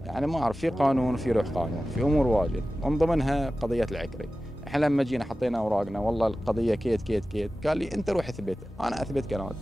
يعني ما أعرف في قانون وفي روح قانون في أمور واجد. ومن ضمنها قضية العكري. إحنا لما جينا حطينا أوراقنا والله القضية كيت كيت كيت. قال لي أنت روح اثبت. أنا أثبت كنادي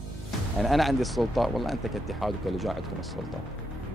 يعني أنا عندي السلطة والله أنت كاتحاد وكلجان عندكم السلطة.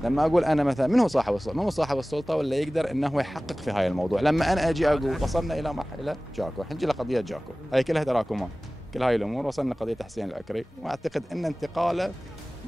لما أقول أنا مثلا من هو صاحب السلطة؟ من هو صاحب السلطة ولا يقدر إنه هو يحقق في هاي الموضوع؟ لما أنا أجي أقول وصلنا إلى مرحلة جاكو، الحين نجي لقضيه جاكو، هاي كلها تراكمات، كل هاي الأمور. وصلنا قضية حسين العكري. وأعتقد إن انتقاله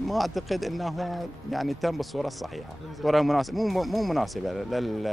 ما أعتقد إنه يعني تم بالصورة الصحيحة، صورة مناسبة. مو مو مناسبة لل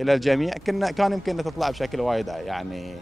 إلى الجميع، كنا كان يمكن تطلع بشكل وايد يعني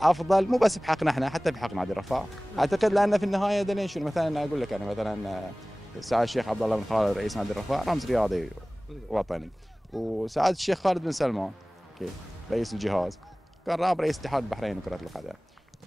أفضل. مو بس بحقنا إحنا حتى بحق نادي الرفاه، أعتقد لأن في النهاية دليل شنو؟ مثلا أقول لك أنا مثلا سعاده الشيخ عبد الله بن خالد رئيس نادي الرفاه رمز رياضي وطني. وسعاده الشيخ خالد بن سلمان رئيس الجهاز. كان راب رئيس اتحاد البحرين لكره القدم.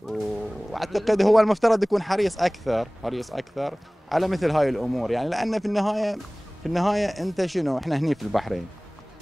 وأعتقد هو المفترض يكون حريص أكثر حريص أكثر على مثل هاي الأمور. يعني لأن في النهاية في النهاية أنت شنو؟ إحنا هني في البحرين.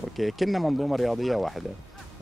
okay كنا منظومة رياضية واحدة.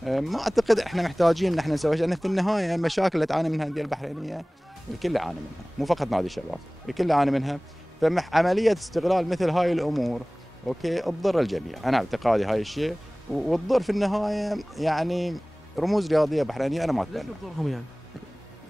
أه، ما أعتقد إحنا محتاجين إن إحنا نسوي شيء لأن في النهاية المشاكل اللي تعاني منها الانديه البحرينية الكل يعاني منها مو فقط نادي الشباب الكل يعاني منها. فعمليه استغلال مثل هاي الأمور okay تضر الجميع. أنا اعتقادي هاي الشيء وتضر في النهاية يعني رموز رياضية بحرينية أنا ما أتبنى. تضرهم يعني؟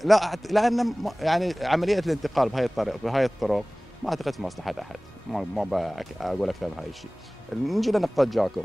لا أعت- لأن يعني عملية الانتقال بهاي الطريق بهاي الطرق ما أعتقد في مصلحة أحد ما ما أقول أكثر من هاي الشيء. نجي لنقطة جاكو.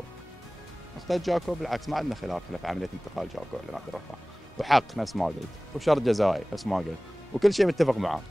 نقطه جاكو بالعكس ما عندنا خلاف. في عملية انتقال جاكو لنادي الرفاع وحق نفس ما قلت. وبشرط جزائي نفس ما قلت. وكل شيء متفق معاه.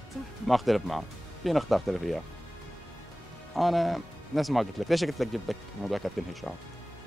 ما أختلف معاه. في نقطه اختلف فيها أنا نفس ما قلت لك. ليش قلت لك جبت لك موضوع كابتن هشام؟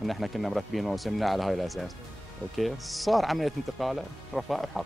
إن إحنا كنا مرتبين موسمنا على هاي الأساس. okay؟ صار عملية انتقاله رفاع وحق.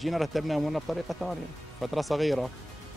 جينا رتبنا أمورنا بطريقة ثانية. فترة صغيرة.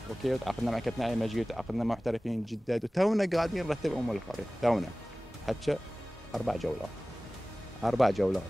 okay؟ وتعاقدنا مع كابتن علي مجيد. وتعاقدنا مع محترفين جدد وتونا قاعدين نرتب أمور الفريق. تونا. حتى أربع جولات أربع جولات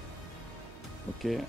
okay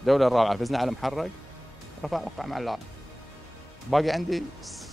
الجوله الرابعة فزنا على محرق رفاع وقع مع اللاعب باقي عندي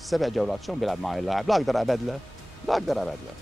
سبع جولات شلون بيلعب معي اللاعب لا أقدر أبدله لا أقدر أبدله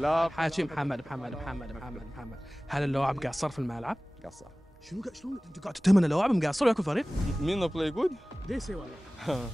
لا حاجي محمد محمد محمد محمد محمد هل اللاعب قاصر في الملعب؟ قصر شنو شلون أنت قاعد تتهم إن اللاعب مقاصر وياكل فريق؟ Me not play good? ليش والله؟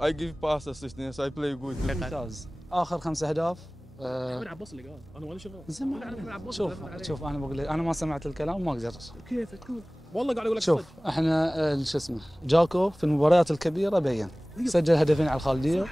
I give pass assistance. I play good. ممتاز آخر خمس أهداف آه، محمد عباس اللي قال. أنا ولا شغل زين ما- شوف شوف أنا بقول لك أنا ما سمعت الكلام ما أقدر كيف؟ تقول والله قاعد أقول لك شوف صدق. إحنا آه، شو اسمه جاكو في المباريات الكبيرة بين. سجل هدفين على الخالديه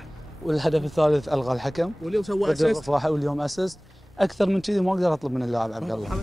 والهدف الثالث ألغى الحكم. واليوم سوى assist واليوم assist أكثر من كذي ما أقدر أطلب من اللاعب عبد الله.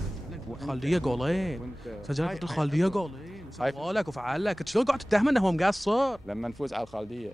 خالديه جولين. سجلت الخالديه جولين. وسوى لك وفعل لك شلون قاعد تتهم إنه هو مقصر؟ لما نفوز على الخالديه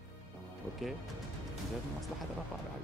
okay. مصلحة الرفاع بعد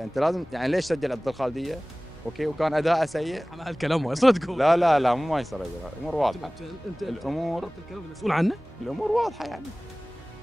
فانت لازم يعني ليش سجل ضد الخالدية؟ okay وكان أداءه سيء. هالكلام ما يصير تقول لا لا لا مو ما يصير الأمور واضحة. انت الأمور مسؤول عنه؟ الأمور واضحة يعني.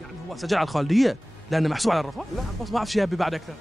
يعني هو سجل على الخالدية لأنه محسوب على الرفاه؟ لا. عباس ما أعرف شيء ابي بعد أكثر.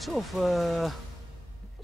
شوف آه،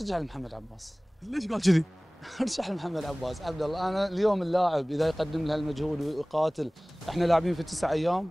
ارجع لمحمد عباس. ليش قال كذي؟ ارجع لمحمد عباس. عبد الله أنا اليوم اللاعب إذا يقدم له المجهود ويقاتل إحنا لاعبين في تسع أيام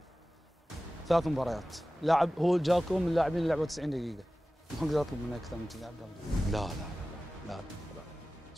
ثلاث مباريات. لاعب هو جاكو من اللاعبين اللي لعبوا 90 دقيقة. ما أقدر اطلب منه أكثر من كذا عبد الله. لا لا لا لا.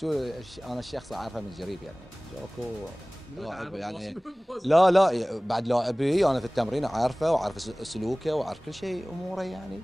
شو أنا الشخص أعرفه من قريب يعني. جاكو لاعب يعني. لا لا بعد لاعبي أنا في التمرين أعرفه وأعرف سلوكه وأعرف كل شيء أموره يعني.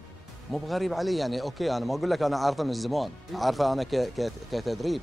مو بغريب علي يعني. أوكي أنا ما أقول لك أنا عارفه من زمان. عارفه أنا ك ك كتدريب.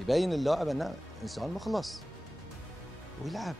يبين اللاعب إنه إنسان مخلص. ويلعب.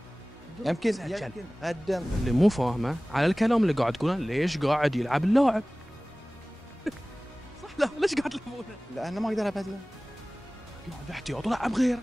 يمكن يمكن. قدم اللي مو فاهمه على الكلام اللي قاعد تقوله ليش قاعد يلعب اللاعب؟ لا ليش قاعد تلعبونه؟ لأنه ما أقدر أبدله. قاعد احتياط ولعب غيره.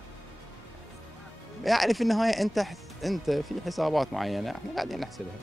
يعني في النهايه أنت حس- أنت في حسابات معينة إحنا قاعدين نحسبها.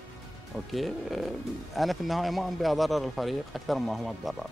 أوكي؟ آه، أنا في النهاية ما أبي أضرر الفريق أكثر ما هو أتضرر.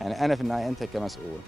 يعني أنا في النهاية أنت كمسؤول.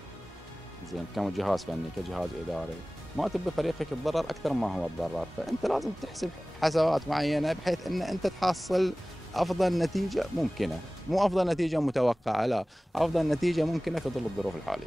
زين كجهاز فني كجهاز إداري. ما تبي فريقك يتضرر أكثر ما هو يتضرر فأنت لازم تحسب حسابات معينة بحيث إن أنت تحصل أفضل نتيجة ممكنة. مو أفضل نتيجة متوقعة لا. أفضل نتيجة ممكنة في ظل الظروف الحالية.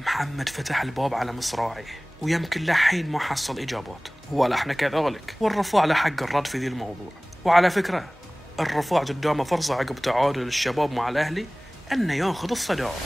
محمد فتح الباب على مصراعيه ويمكن لحين ما حصل إجابات. ولا إحنا كذلك. والرفاع له حق الرد في ذي الموضوع. وعلى فكرة الرفاع قدامه فرصة عقب تعادل الشباب مع الأهلي أنه ياخذ الصدارة.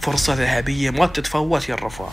فرصة ذهبية ما تتفوت يا الرفاع.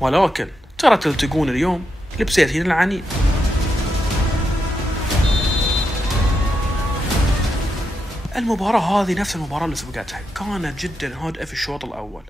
ولكن ترى تلتقون اليوم لبسيتين العنيد المباراة هذه نفس المباراة اللي سبقتها. كانت جدا هادئة في الشوط الأول.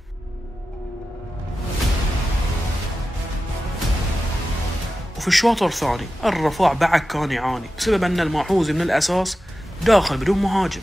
وفي الشوط الثاني الرفاع بعد كان يعاني بسبب أن المعوزي من الأساس داخل بدون مهاجم.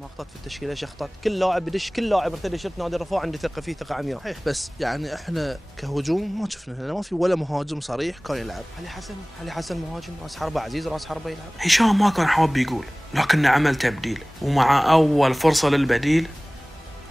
ما أخطأت في التشكيله إيش أخطأت؟ كل لاعب بدش كل لاعب ارتدى شرط نادي الرفاع عنده ثقة فيه ثقة عمياء. صحيح بس يعني إحنا كهجوم ما شفنا هنا ما في ولا مهاجم صريح كان يلعب. علي حسن علي حسن مهاجم راس حربة عزيز راس حربة يلعب. هشام ما كان حاب يقول لكنه عمل تبديل ومع أول فرصة للبديل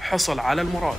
حصل على المراد.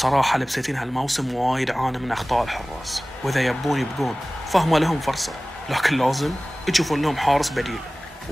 بصراحة لبسيتين هالموسم وايد عانى من أخطاء الحراس وإذا يبون يبقون فهم لهم فرصة لكن لازم يشوفون لهم حارس بديل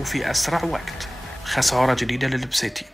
وفي أسرع وقت خسارة جديدة للبسيتين.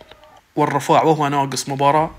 والرفاع وهو ناقص مباراة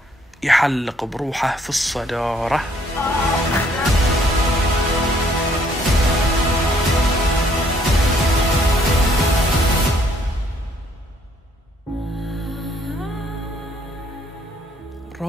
يحلق بروحه في الصدارة.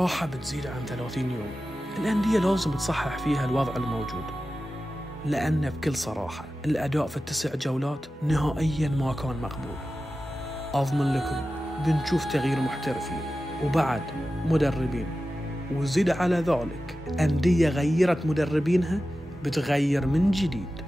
راحة بتزيد عن 30 يوم. الأندية لازم تصحح فيها الوضع الموجود لأن بكل صراحة الأداء في التسع جولات نهائيا ما كان مقبول. أضمن لكم بنشوف تغيير محترفين وبعد مدربين وزيد على ذلك أندية غيرت مدربينها بتغير من جديد.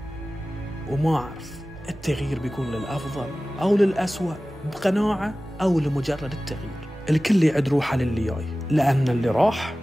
وما أعرف التغيير بيكون للأفضل أو للأسوأ بقناعة أو لمجرد التغيير. الكل يعد روحه للي جاي لأن اللي راح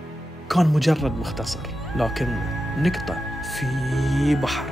كان مجرد مختصر لكن نقطة في بحر.